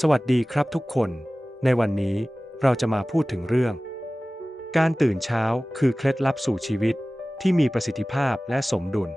สวัสดีครับทุกคน ในวันนี้เราจะมาพูดถึงเรื่อง การตื่นเช้าคือเคล็ดลับสู่ชีวิตที่มีประสิทธิภาพและสมดุล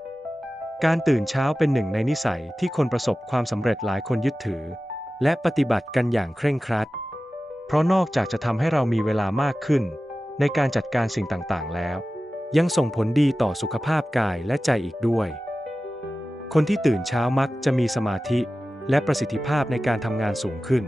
การตื่นเช้าเป็นหนึ่งในนิสัยที่คนประสบความสำเร็จหลายคนยึดถือ และปฏิบัติกันอย่างเคร่งครัด เพราะนอกจากจะทำให้เรามีเวลามากขึ้น ในการจัดการสิ่งต่างๆ แล้ว ยังส่งผลดีต่อสุขภาพกายและใจอีกด้วย คนที่ตื่นเช้ามักจะมีสมาธิ และประสิทธิภาพในการทำงานสูงขึ้น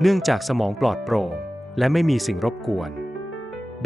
เนื่องจากสมองปลอดโปร่ง และไม่มีสิ่งรบกวน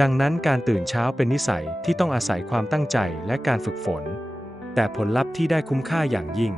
ดังนั้นการตื่นเช้าเป็นนิสัยที่ต้องอาศัยความตั้งใจและการฝึกฝน แต่ผลลัพธ์ที่ได้คุ้มค่าอย่างยิ่ง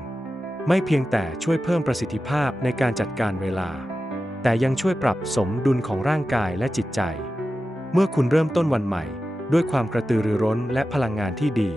ไม่เพียงแต่ช่วยเพิ่มประสิทธิภาพในการจัดการเวลา แต่ยังช่วยปรับสมดุลของร่างกายและจิตใจ เมื่อคุณเริ่มต้นวันใหม่ ด้วยความกระตือรือร้นและพลังงานที่ดี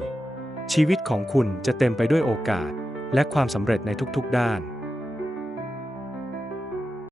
ชีวิตของคุณจะเต็มไปด้วยโอกาส และความสำเร็จในทุกๆด้าน